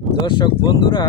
দর্শক বন্ধুরা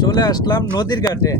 চলে আসলাম নদীর ঘাটে।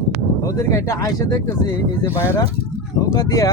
নদীর ঘাটে আইসে দেখতেছি এই যে ভাইরা নৌকা দিয়া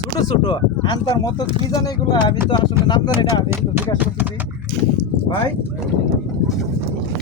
ছোট ছোট আনতার মতো কি জানে এগুলো আমি তো আসলে নাম জানি না আমি একটু জিজ্ঞাসা করতেছি। ভাই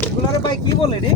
এগুলার ভাই কি বলে রে?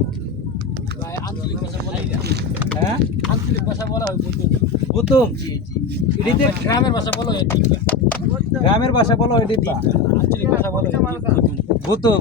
ভাই আঞ্চলিক ভাষা বলা হয়? আঞ্চলিক ভাষা বলা হয় বুদ্ধ বুতুম? জি জি। গ্রামের ভাষা বলা হয় গ্রামের ভাষা বলো ভাষা বলা হয় তো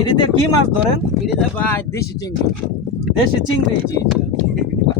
এটিতে কি মাছ ধরেন? এটা ভাই দেশি চিংড়ি। দেশি চিংড়ি?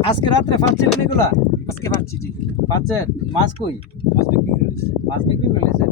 আজকে রাত্রে পাচ্ছিলেন এগুলা? আজকে ভাবছি জি। পাচ্ছেন? মাছ কই? মাছ বিক্রি করেছি মাছ বিক্রি করলেছে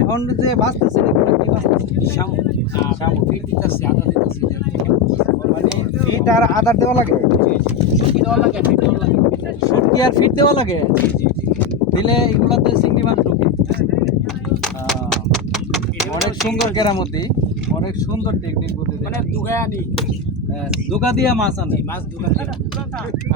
এখন যে বাঁচতেছেন এগুলো কি বাঁচতেছে শামু শামুক। ফিট দিতেছি আদা দিতেছি মানে ফিট আর আদার দেওয়া লাগে? শুকি দেওয়া লাগে ফিট দেওয়া লাগে। আর ফিট দেওয়া লাগে? জি জি। দিলে এগুলাতে চিংড়ি মাছ ঢুকে। অনেক সুন্দর কেরামতি অনেক সুন্দর টেকনিক বুদ্ধি মানে দুগায় আনি দুকা দিয়া মাছ আনে। মাছ দুগান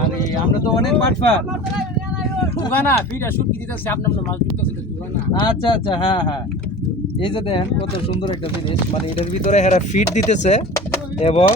আরে আমরা তো অনেক বাটফার দুগানা ফিট আর শুটকি দিতেছি? আপনার মাছ ঢুকতেছে দুগানা আচ্ছা আচ্ছা হ্যাঁ হ্যাঁ। এই যে দেখেন কত সুন্দর একটা জিনিস। মানে এটার ভিতরে এরা ফিট দিতেছে এবং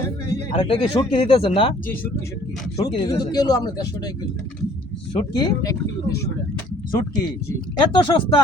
আরেকটা কি শুটকি দিতেছেন না? জি শুটকি শুটকি। শুটকি দিতেছে। কিলো আমরা দেড়শো টাকা কিলো। শুটকি? এক কিলো দেড়শো টাকা। শুটকি এত সস্তা?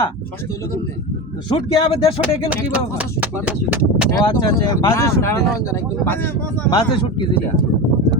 শুটকি আবার দেড়শো টাকা কিলো কি? বাবা ও আচ্ছা আচ্ছা বাজে শুটকি বাজে শুটকি যেটা?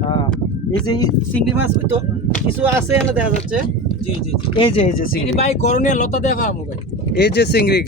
হ্যাঁ। এই যে চিংড়ি মাছ তো কিছু আছে এনে দেখা যাচ্ছে? জি জি জি। এই যে এই যে চিংড়ি। ভাই করণীয় লতা দেওয়া ভাই এই যে চিংড়ি।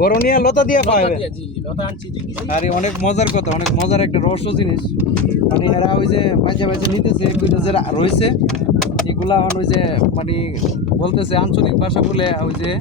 গরনিয়া লতা দিয়ে পাবে। আরে অনেক মজার কথা অনেক মজার একটা রহস্য জিনিস। মানে এরা ওই যে পাঁচা পাঁচা নিতেছে রয়েছে এগুলা এখন ওই যে মানে বলতেছে আঞ্চলিক ভাষা বলে ওই যে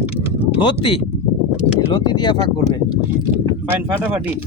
লতি। লতি দিয়ে ফাঁক করবে। ফাইন ফাটাফাটি।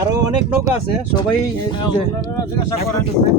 আরও অনেক নৌকা আছে সবাই এই যে জিজ্ঞাসা ফাঁক করেন। করতেছে।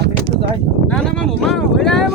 আমি একটু যাই। না না মামু মামু ওইটা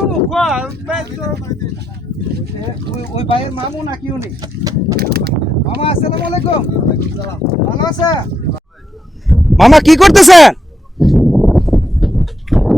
ওই- ওই ভাইয়ের মামু নাকি উনি? মামা আসসালামু আলাইকুম। ভালো আছে? মামা কি করতেছেন?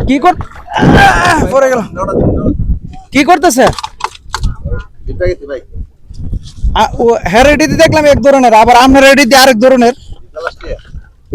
কি কর পড়ে গেল। কি করতেছে? ও হ্যাঁ রেডিতে দেখলাম এক ধরনের আবার আপনার রেডিতে আরেক ধরনের।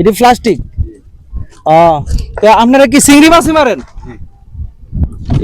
এটি প্লাস্টিক ও তো আপনারা কি চিংড়ি মাছই মারেন?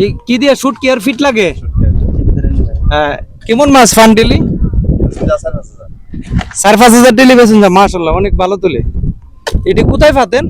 এই কি দিয়ে? শুট কি আর ফিট লাগে? কেমন মাছ ফান ডেলি? চার পাঁচ হাজার ডেলি বেছেন যা মাশাল্লাহ অনেক ভালো তুলে। এটি কোথায় ফাতেন?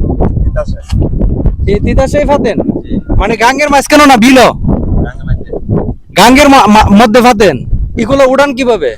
এই তিতাসেই ফাতেন? মানে গাঙ্গের মাছ কেন না বিল? গাঙ্গের মধ্যে ফাতেন এগুলো উড়ান কীভাবে?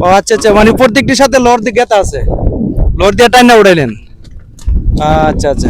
ও আচ্ছা আচ্ছা মানে প্রত্যেকটির সাথে লর দিয়ে গেতা আছে। লর দিয়ে টাইনা উড়াইলেন। আচ্ছা আচ্ছা।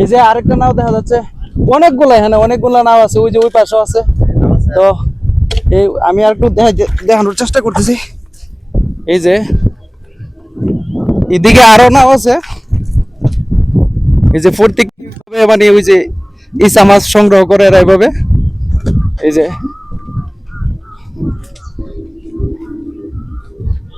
এই যে আরেকটা নাও দেখা যাচ্ছে। অনেকগুলা এখানে, অনেকগুলা নাও আছে, ওই যে ওই পাশেও আছে। তো এই আমি আর একটু দেখা- দেখানোর চেষ্টা করতেছি। এই যে, এদিকে আরও নাও আছে। এই যে প্রত্যেক মানে ওই যে ইসা মাছ সংগ্রহ করে এরা এইভাবে এই যে।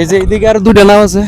এই যে এদিকে আর দুটা নাও আছে।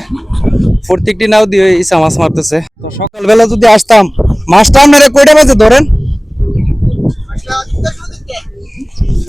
প্রত্যেকটি নাও দিয়ে ইসা মাছ মারতেছে। তো সকালবেলা যদি আসতাম, মাছটা আপনারা কয়টা বাজে ধরেন?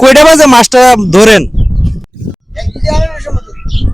কয়টা বাজে মাছটা ধরেন?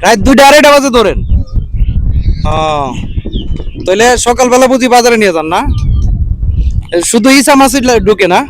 রাত দুইটা আড়াইটা বাজে ধরেন। ও তাহলে সকালবেলা বুঝি বাজারে নিয়ে যান না? শুধু ইসা মাছ ঢুকে না?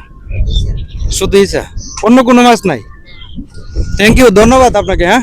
শুধু ইসা? অন্য কোনো মাছ নাই? থ্যাংক ইউ ধন্যবাদ আপনাকে হ্যাঁ?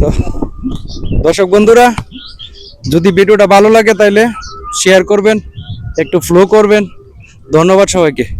তো, দর্শক বন্ধুরা, যদি ভিডিওটা ভালো লাগে তাহলে শেয়ার করবেন, একটু ফ্লো করবেন। ধন্যবাদ সবাইকে।